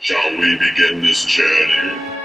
Shall we begin this journey?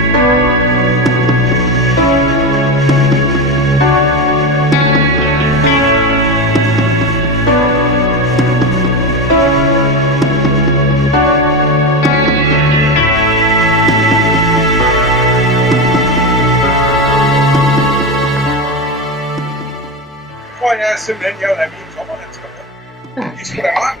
Tror jeg simpelthen, jeg vil have mine sommerhandsker på. De skal da varmt.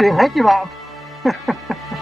Det er rigtig varmt.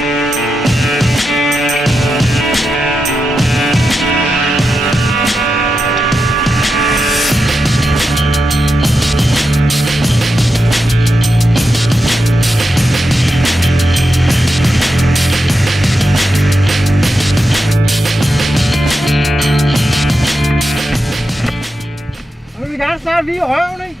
snart lige i røven, ikke?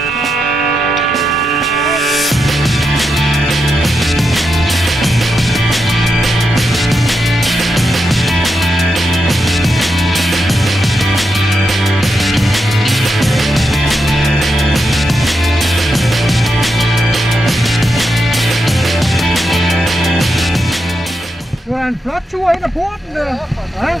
Det var en flot tur ind ad porten der. Ja.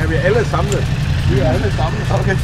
Er vi alle samlet? Vi er alle samlet. Okay.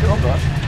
Det var godt.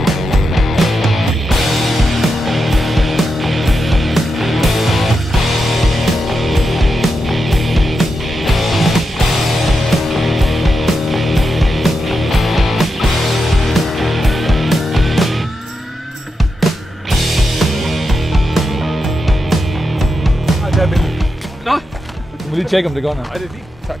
Lige tjekke, om det går nu. Nej, det er fint. Tak.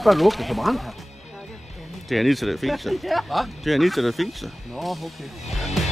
Det er bare lugter så brændt her. Det er Anita, der fikser. Hvad? Det er Anita, der fikser. Nå, okay.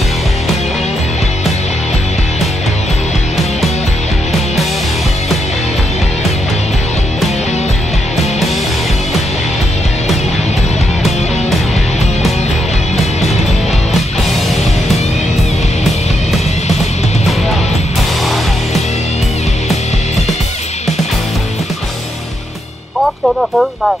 Den er fed, mand.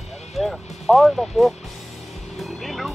Hold da kæft. Lige nu.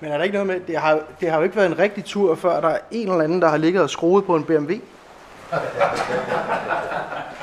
Men er der ikke noget med, det har, det har jo ikke været en rigtig tur, før der er en eller anden, der har ligget og skruet på en BMW? Okay.